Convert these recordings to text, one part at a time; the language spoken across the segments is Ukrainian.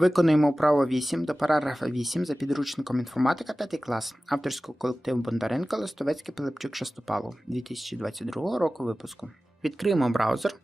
Виконуємо вправо 8 до параграфа 8 за підручником інформатика 5 клас авторського колективу Бондаренка Листовецький Пилипчук Шестопалов 2022 року випуску. Відкриємо браузер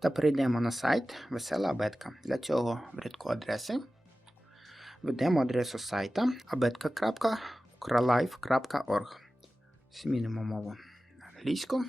та перейдемо на сайт Весела Абетка. Для цього в рядку адреси введемо адресу сайта abetka.ukralife.org. Змінимо мову англійську.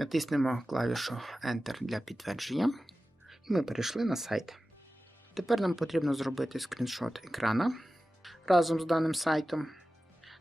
Натиснемо клавішу Enter для підтвердження. І ми перейшли на сайт. Тепер нам потрібно зробити скріншот екрана разом з даним сайтом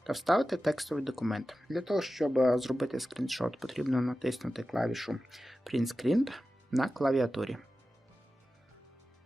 та вставити текстовий документ. Для того, щоб зробити скріншот, потрібно натиснути клавішу Print Screen на клавіатурі.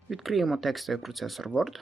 Відкриємо текстовий процесор Word.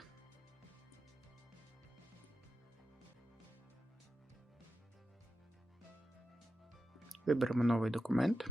Виберемо новий документ.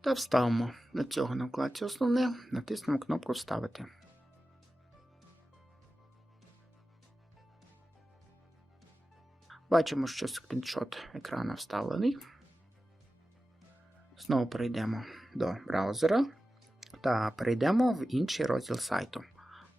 Та вставимо на цього на вкладці основне, натиснемо кнопку Вставити. Бачимо, що скріншот екрана вставлений. Знову перейдемо до браузера та перейдемо в інший розділ сайту,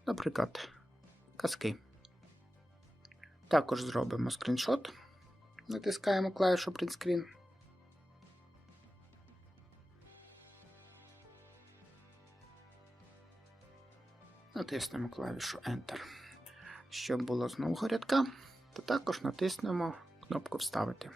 наприклад, казки. Також зробимо скріншот, натискаємо клавішу Print Screen. Натиснемо клавішу Enter. Щоб було з нового рядка, то також натиснемо кнопку Вставити.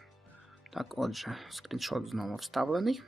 Так, отже, скріншот знову вставлений.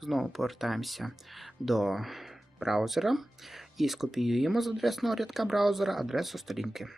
Знову повертаємося до браузера і скопіюємо з адресного рядка браузера адресу сторінки.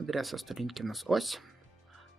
Адреса сторінки у нас ось.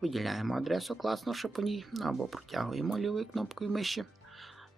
Виділяємо адресу, класнувши по ній, або протягуємо лівою кнопкою миші.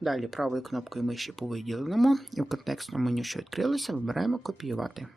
Далі правою кнопкою миші по виділеному і в контекстному меню, що відкрилося, вибираємо Копіювати.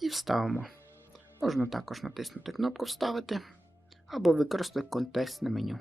І вставимо. Можна також натиснути кнопку Вставити або використати контекстне меню.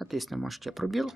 Натиснемо ще пробіл,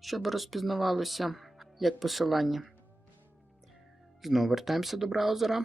щоб розпізнавалося як посилання. Знову вертаємося до браузера.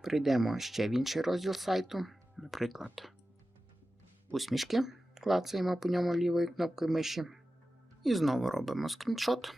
Перейдемо ще в інший розділ сайту, наприклад, усмішки. Клацаємо по ньому лівою кнопкою миші. І знову робимо скріншот.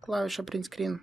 Клавіша Print Screen.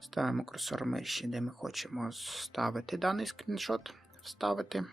Ставимо курсор миші, де ми хочемо вставити даний скріншот. Вставити.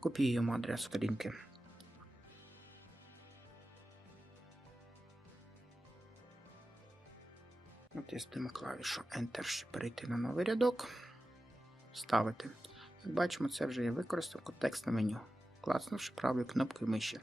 Копіюємо адресу сторінки. Натиснемо клавішу Enter, щоб перейти на новий рядок. Вставити. Як бачимо, це вже є використав контекстне меню. Класнувши правою кнопкою миші.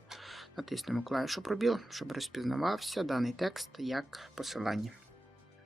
Натиснемо клавішу пробіл, щоб розпізнавався даний текст як посилання.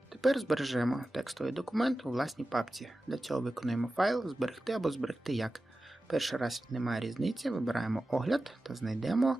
Тепер збережемо текстовий документ у власній папці. Для цього виконуємо файл Зберегти або зберегти як. Перший раз немає різниці, вибираємо огляд та знайдемо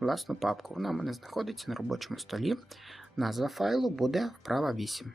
власну папку. Вона в мене знаходиться на робочому столі. Назва файлу буде вправа 8.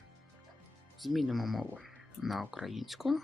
Змінимо мову на українську.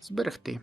Зберегти.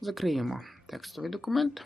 Закриємо текстовий документ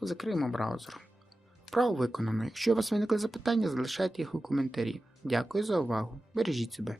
та закриємо браузер. Вправо виконано. Якщо у вас виникли запитання, залишайте їх у коментарі. Дякую за увагу. Бережіть себе.